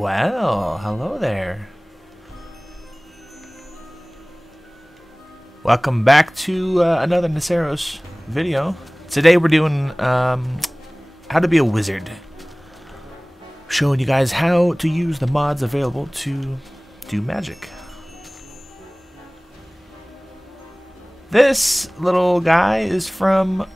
Well, hello there. Welcome back to uh, another Neceros video. Today we're doing um, how to be a wizard. Showing you guys how to use the mods available to do magic. This little guy is from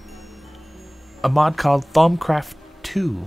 a mod called Thaumcraft 2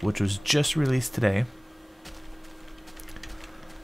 which was just released today.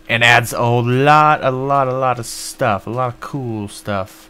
And adds a lot, a lot, a lot of stuff, a lot of cool stuff.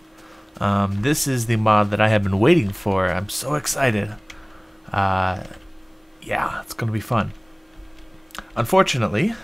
Um, this is the mod that I have been waiting for. I'm so excited. Uh, yeah, it's going to be fun. Unfortunately,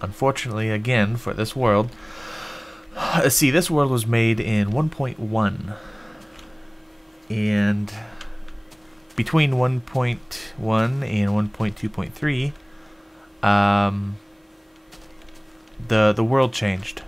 unfortunately again for this world, see, this world was made in 1.1. And between 1.1 and 1.2.3, um, the the world changed.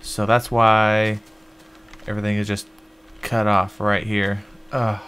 So that's why everything is just cut off right here. Oh,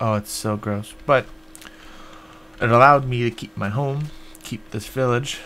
it's so gross. But it allowed me to keep my home, keep this village.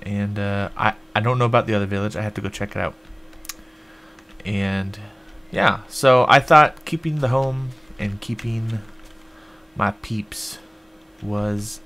And uh, I, I don't know about the other village. I have to go check it out. And yeah, so I thought keeping the home and keeping my peeps was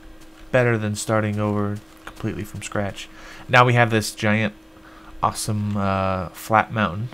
better than starting over completely from scratch. Now we have this giant, awesome uh, flat mountain.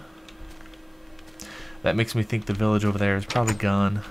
That makes me think the village over there is probably gone.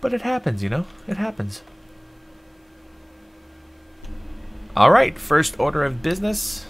But it happens, you know? It happens. Alright, first order of business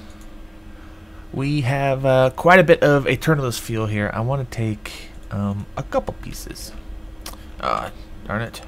we have uh, quite a bit of Aeternalis fuel here. I want to take um, a couple pieces. Ah, darn it.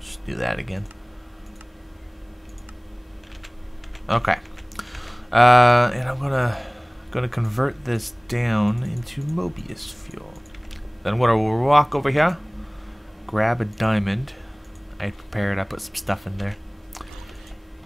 Just do that again. Okay. Uh, and I'm gonna gonna convert this down into Mobius fuel. Then what? We'll walk over here, grab a diamond. I prepared. I put some stuff in there.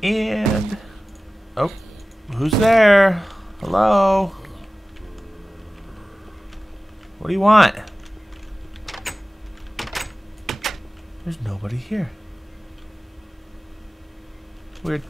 And... Oh, who's there? Hello? What do you want? There's nobody here. Weird.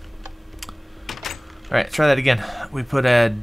Alright, try that again. We put a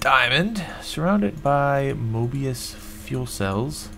diamond surrounded by Mobius fuel cells.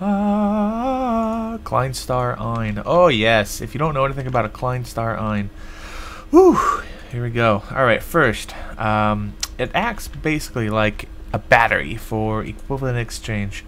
Ah, Kleinstar Ein. Oh, yes. If you don't know anything about a Kleinstar Ein. Whew. Here we go. Alright, first. Um, it acts basically like a battery for equivalent exchange.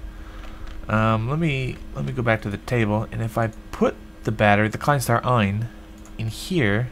Um, let me let me go back to the table, and if I put the battery, the Kleinstar Ein, in here,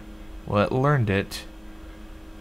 well, it learned it,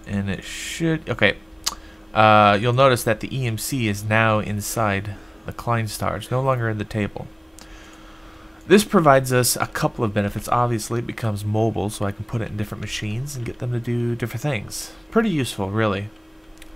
and it should... Okay. Uh, you'll notice that the EMC is now inside the Kleinstar. It's no longer in the table. This provides us a couple of benefits. Obviously, it becomes mobile, so I can put it in different machines and get them to do different things. Pretty useful, really.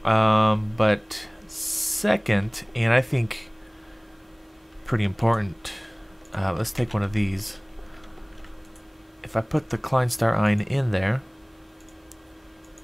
Um, but second, and I think pretty important, uh, let's take one of these. If I put the Kleinstar Ein in there,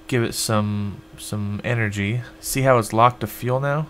give it some some energy. See how it's locked to fuel now?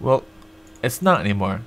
Well, it's not anymore.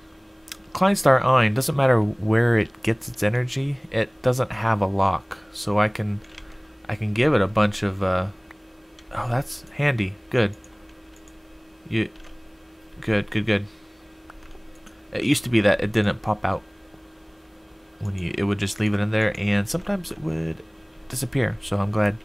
Kleinstar Ein doesn't matter where it gets its energy, it doesn't have a lock. So I can I can give it a bunch of uh Oh, that's handy. Good. You good, good, good. It used to be that it didn't pop out when you it would just leave it in there and sometimes it would disappear. So I'm glad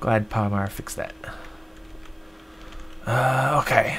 glad Pahimar fixed that. Uh, okay.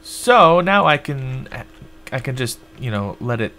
So now I can I can just, you know, let it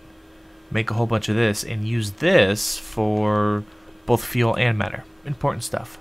make a whole bunch of this and use this for both fuel and matter. Important stuff.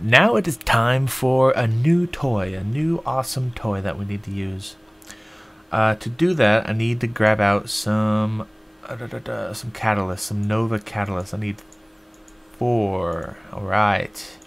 Now it is time for a new toy, a new awesome toy that we need to use. Uh, to do that, I need to grab out some uh, da, da, da, some catalyst, some Nova catalyst. I need four. All right.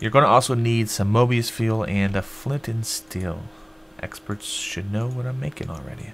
You're going to also need some Mobius fuel and a flint and steel. Experts should know what I'm making already.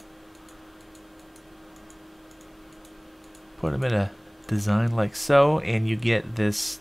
Put them in a design like so, and you get this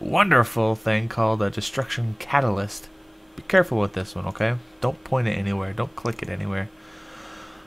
wonderful thing called a destruction catalyst. Be careful with this one, okay? Don't point it anywhere. Don't click it anywhere.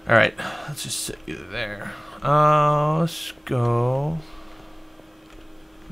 Alright, let's just set you there. Uh, let's go...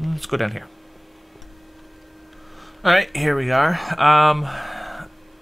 Let's go down here. Alright, here we are. Um,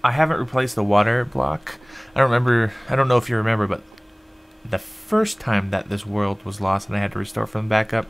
I haven't replaced the water block. I don't remember, I don't know if you remember, but the first time that this world was lost and I had to restore from the backup,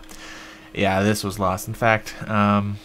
yeah, this was lost. In fact, um,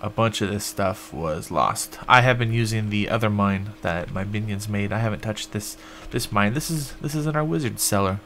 a bunch of this stuff was lost. I have been using the other mine that my minions made. I haven't touched this this mine. This is this is in our wizard cellar.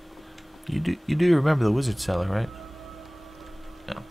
You do you do remember the wizard cellar, right? No.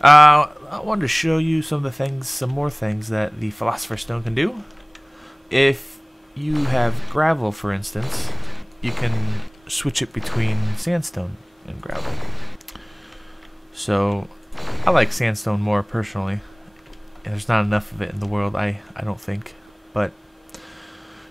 Uh, I wanted to show you some of the things, some more things that the philosopher's stone can do. If you have gravel, for instance, you can switch it between sandstone and gravel. So I like sandstone more personally. There's not enough of it in the world, I, I don't think. But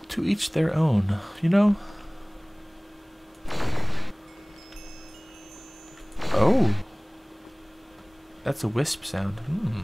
to each their own, you know? Oh. That's a wisp sound. Hmm.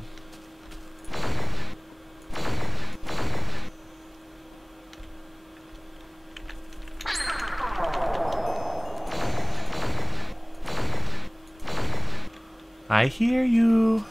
I hear you.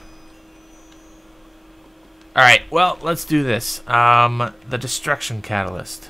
Alright, well, let's do this. Um, the Destruction Catalyst.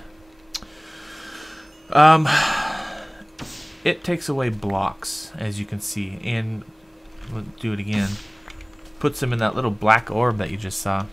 Um, it takes away blocks, as you can see, and we'll do it again. Puts them in that little black orb that you just saw.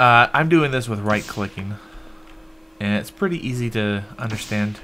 Uh, I'm doing this with right-clicking, and it's pretty easy to understand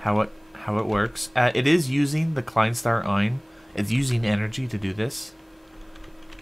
how it how it works. Uh, it is using the Kleinstar Ein, it's using energy to do this.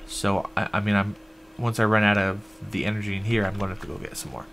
So, I, I mean, I'm once I run out of the energy in here, I'm going to have to go get some more.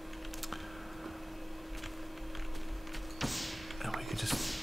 And we could just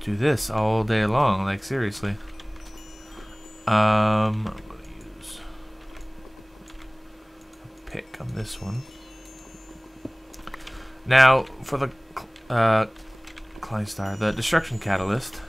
do this all day long, like seriously. Um, I'm going to use a pick on this one. Now, for the uh, Kleinstar, the Destruction Catalyst,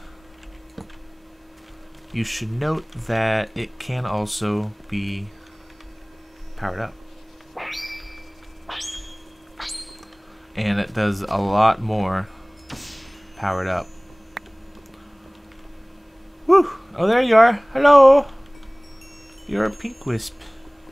you should note that it can also be powered up. And it does a lot more powered up. Woo! Oh, there you are. Hello! You're a pink wisp.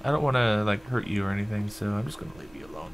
I don't want to like hurt you or anything, so I'm just going to leave you alone.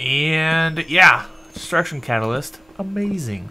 And yeah, destruction catalyst, amazing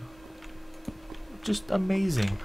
just amazing.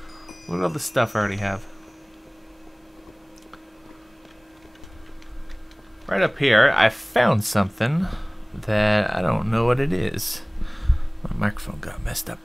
Look at all the stuff I already have. Right up here, I found something that I don't know what it is. My microphone got messed up.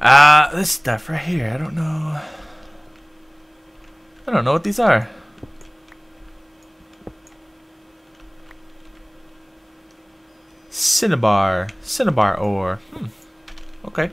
Uh, this stuff right here, I don't know. I don't know what these are. Cinnabar. Cinnabar ore. Hmm. Okay.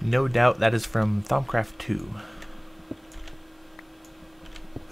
No doubt that is from Thaumcraft 2.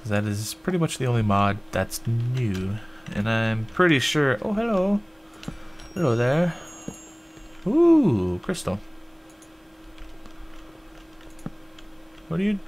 That is pretty much the only mod that's new. And I'm pretty sure... Oh, hello. Hello there. Ooh, crystal. What are you...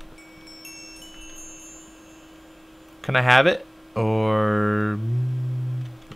Can I have it? Or...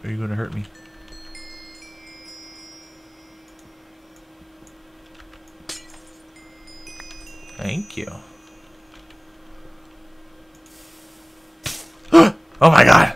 Are you going to hurt me? Thank you. oh my god!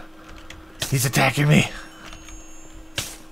He's attacking me!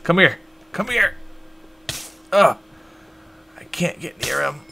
Come here! Come here! Ugh! I can't get near him.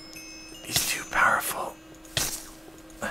He's too powerful.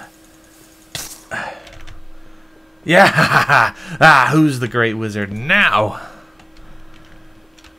Yeah! ah, who's the great wizard now?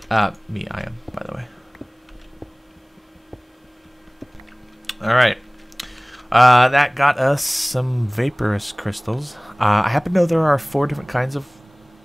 Uh, me, I am, by the way. Alright. Uh, that got us some vaporous crystals. Uh, I happen to know there are four different kinds of...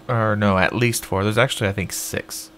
Or no, at least four. There's actually, I think, six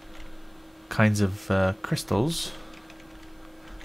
kinds of uh, crystals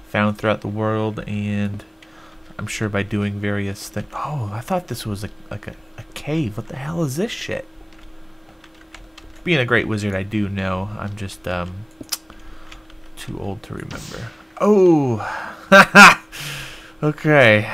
found throughout the world. And I'm sure by doing various things... Oh, I thought this was a, like a, a cave. What the hell is this shit? Being a great wizard, I do know. I'm just um, too old to remember. Oh! okay.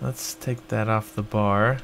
Let's take that off the bar.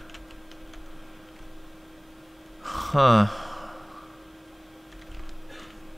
Huh.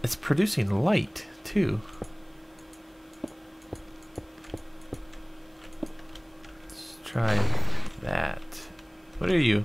It's producing light, too. Let's try that. What are you?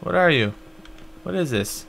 What are you? What is this?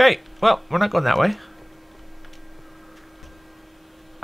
Okay, well, we're not going that way.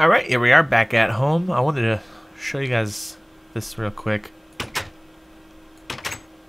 Alright, here we are back at home. I wanted to show you guys this real quick.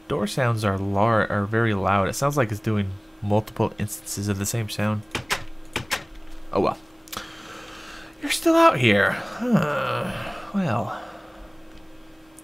Door sounds are lar are very loud. It sounds like it's doing multiple instances of the same sound. Oh well. You're still out here. Huh. Well.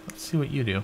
Let's see what you do.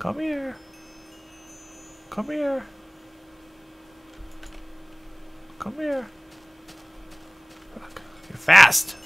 Come here. Come here. Come here. Fuck. You're fast.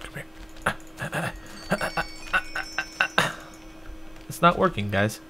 Come here. it's not working, guys.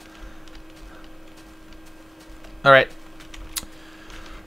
Alright.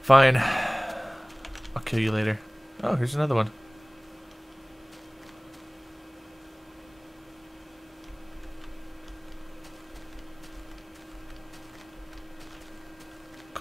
Fine. I'll kill you later. Oh, here's another one.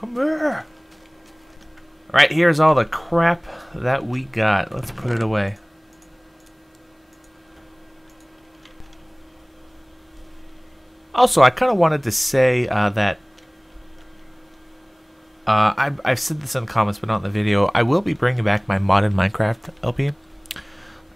Come here. Alright, here's all the crap that we got. Let's put it away. Also, I kind of wanted to say uh, that uh, I've, I've said this in the comments, but not in the video. I will be bringing back my modded Minecraft LP.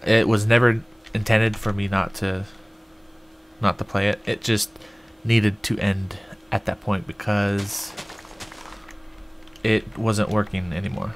It was never intended for me not to not to play it. It just needed to end at that point because it wasn't working anymore.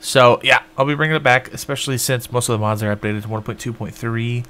So, yeah, I'll be bringing it back, especially since most of the mods are updated to 1.2.3.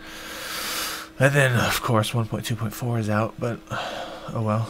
And then, of course, 1.2.4 is out, but oh well.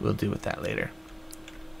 We'll deal with that later.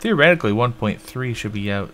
Theoretically, 1.3 should be out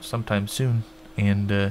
sometime soon, and uh,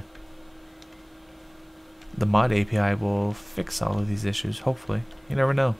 the mod API will fix all of these issues, hopefully. You never know.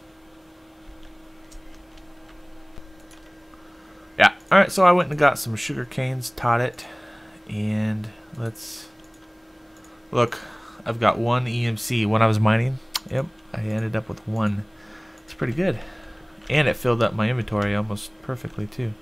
Yeah, alright, so I went and got some sugar canes, taught it, and let's look. I've got one EMC. When I was mining, yep, I ended up with one. It's pretty good. And it filled up my inventory almost perfectly, too.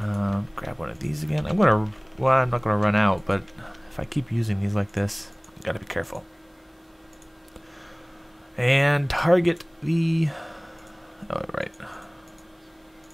Uh, grab one of these again. I'm going to, well, I'm not going to run out, but if I keep using these like this, got to be careful. And target the, oh, right.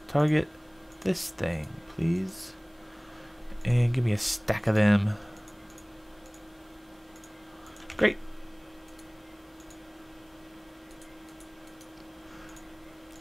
Target this thing, please. And give me a stack of them. Great.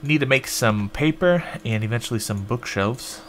Need to make some paper and eventually some bookshelves.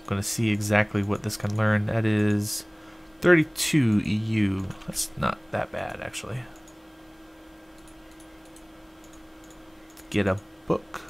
I'm going to see exactly what this can learn. That is 32 EU. That's not that bad, actually. Get a book.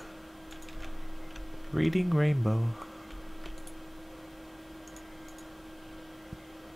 Reading Rainbow.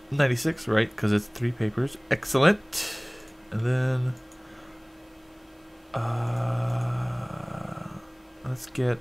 96, right? Because it's three papers. Excellent. And then uh, let's get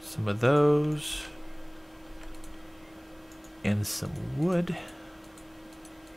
some of those and some wood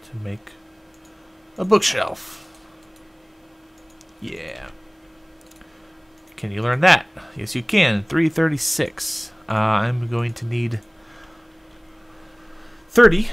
to make a bookshelf. Yeah. Can you learn that? Yes, you can. 336. Uh, I'm going to need 30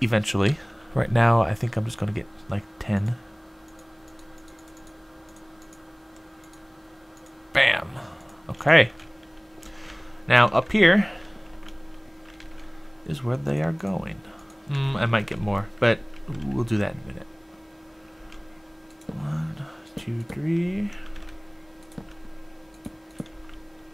eventually. Right now, I think I'm just going to get like 10. Bam. Okay. Now, up here is where they are going. Mm, I might get more, but we'll do that in a minute. One, two, three.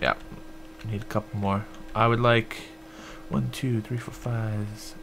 Yeah, need a couple more. I would like one, two, three, four, five,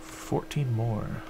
14 more.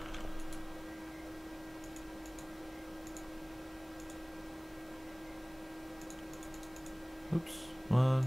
Oops. One.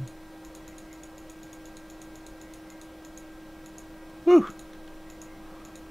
Whew.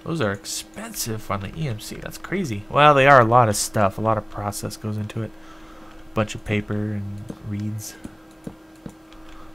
Those are expensive on the EMC. That's crazy. Well, they are a lot of stuff. A lot of process goes into it. A bunch of paper and reeds.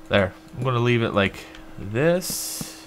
There. I'm going to leave it like this.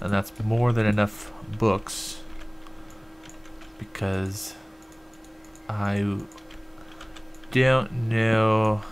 And that's more than enough books. Because I don't know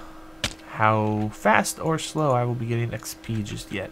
how fast or slow I will be getting XP just yet.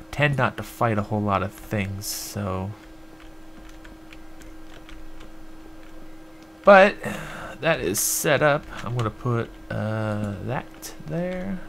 I tend not to fight a whole lot of things, so... But, that is set up. I'm going to put uh, that there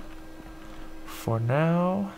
for now.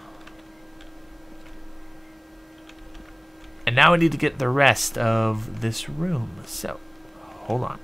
And now I need to get the rest of this room. So, hold on.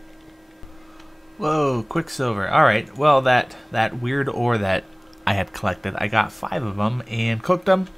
Whoa, Quicksilver. Alright, well, that, that weird ore that I had collected, I got five of them and cooked them.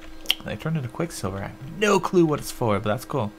They turned into Quicksilver. I have no clue what it's for, but that's cool.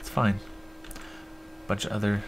It's fine. Bunch of other,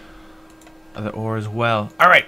other ore as well. Alright,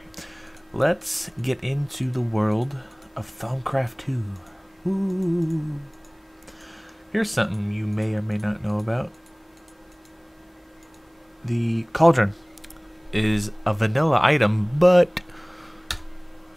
let's get into the world of Thaumcraft 2. Ooh. Here's something you may or may not know about. The cauldron is a vanilla item, but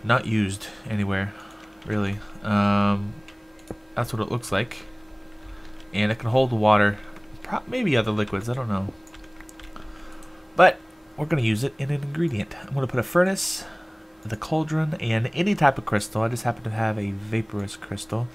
not used anywhere, really. Um, that's what it looks like. And it can hold water, maybe other liquids, I don't know. But we're going to use it in an ingredient. I'm going to put a furnace, the cauldron, and any type of crystal. I just happen to have a vaporous crystal.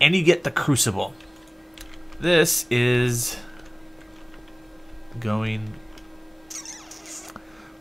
And you get the crucible. This is going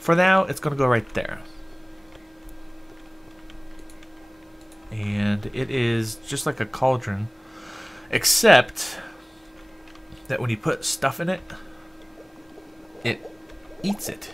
for now, it's going to go right there. And it is just like a cauldron, except that when you put stuff in it, it eats it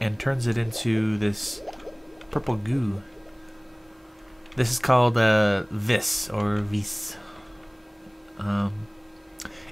and turns it into this purple goo. This is called uh, Vis or Vis. Um,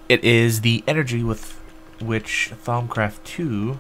it is the energy with which Thaumcraft 2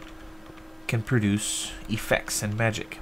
can produce effects and magic.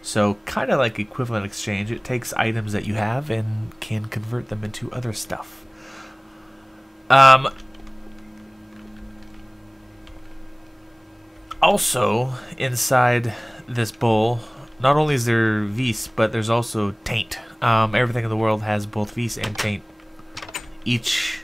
So kind of like equivalent exchange, it takes items that you have and can convert them into other stuff. Um, also, inside this bowl, not only is there Vis, but there's also Taint. Um, everything in the world has both Vis and Taint. Each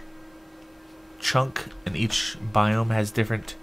chunk and each biome has different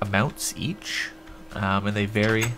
amounts each, um, and they vary.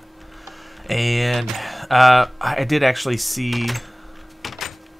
And uh, I did actually see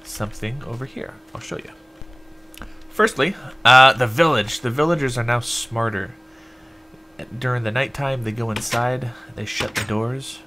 something over here. I'll show you. Firstly, uh, the village. The villagers are now smarter. During the nighttime, they go inside. They shut the doors.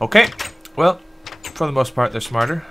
Okay, well, for the most part, they're smarter.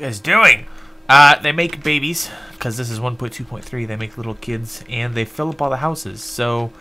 Guys doing? Uh, they make babies, because this is 1.2.3. They make little kids, and they fill up all the houses. So,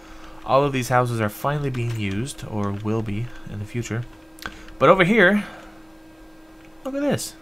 all of these houses are finally being used, or will be in the future. But over here, look at this.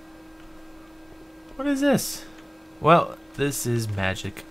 What is this? Well, this is magic.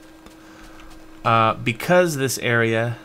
Uh, because this area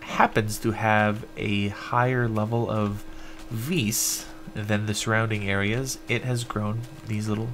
happens to have a higher level of Vis, than the surrounding areas, it has grown these little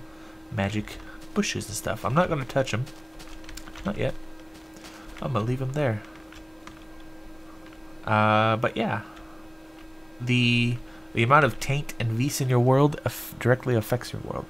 magic bushes and stuff. I'm not going to touch them. Not yet. I'm going to leave them there. Uh, but yeah. The the amount of taint and Vis in your world directly affects your world.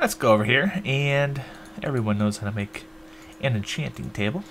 Let's go over here, and everyone knows how to make an enchanting table.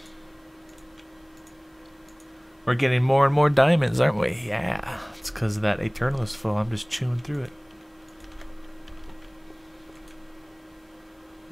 We're getting more and more diamonds, aren't we? Yeah, it's because of that Aeternalis fuel. I'm just chewing through it.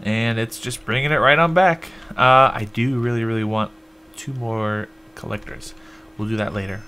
And it's just bringing it right on back. Uh, I do really, really want two more collectors. We'll do that later.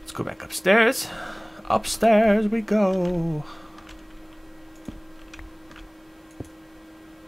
Let's go back upstairs. Upstairs we go.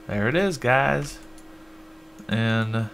There it is, guys. And...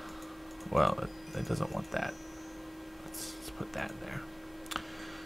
Well, it, it doesn't want that. Let's, let's put that there.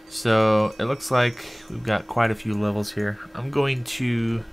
So it looks like we've got quite a few levels here. I'm going to,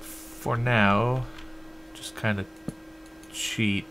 for now, just kind of cheat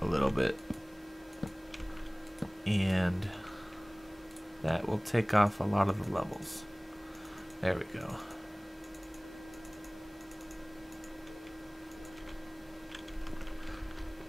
a little bit. And that will take off a lot of the levels. There we go.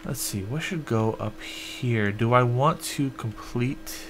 Let's see, what should go up here? Do I want to complete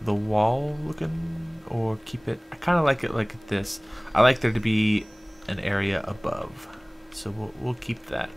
the wall looking or keep it? I kind of like it like this. I like there to be an area above. So we'll, we'll keep that.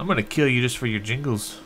I'm going to kill you just for your jingles.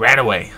Ran away.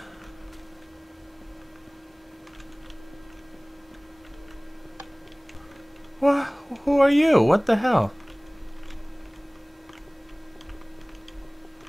What? Who are you? What the hell?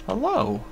Hello?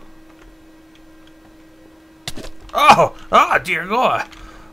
Oh! Oh, dear God!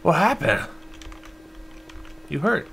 What happened? You hurt.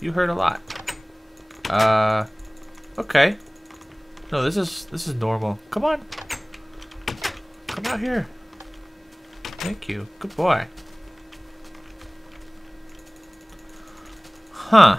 You hurt a lot. Uh... Okay. No, this is this is normal. Come on. Out here. Thank you. Good boy. Huh.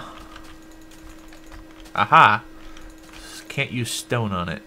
Aha. Can't use stone on it.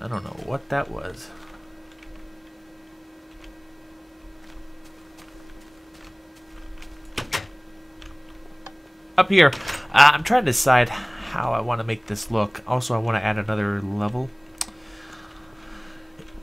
I don't know what that was. Up here, uh, I'm trying to decide how I want to make this look. Also, I want to add another level.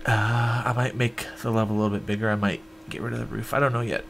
Uh, I might make the level a little bit bigger. I might get rid of the roof. I don't know yet.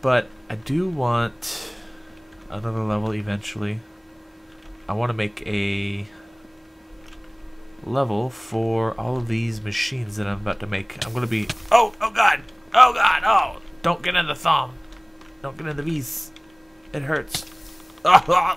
But I do want another level eventually. I want to make a level for all of these machines that I'm about to make. I'm going to be... Oh! Oh, God! Oh, God! Oh! Don't get in the thumb. Don't get in the V's. It hurts. Alright.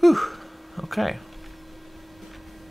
Whew. Okay.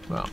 Well,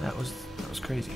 that was that was crazy.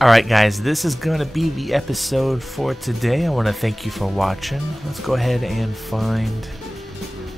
Alright guys, this is going to be the episode for today. I want to thank you for watching. Let's go ahead and find...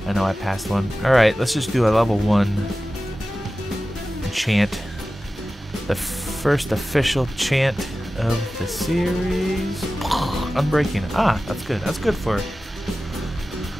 I know I passed one. Alright, let's just do a level 1 chant. The first official chant of the series. Unbreaking. Ah, that's good. That's good for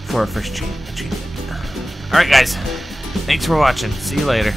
for our first chant. chant. Alright guys, thanks for watching. See you later.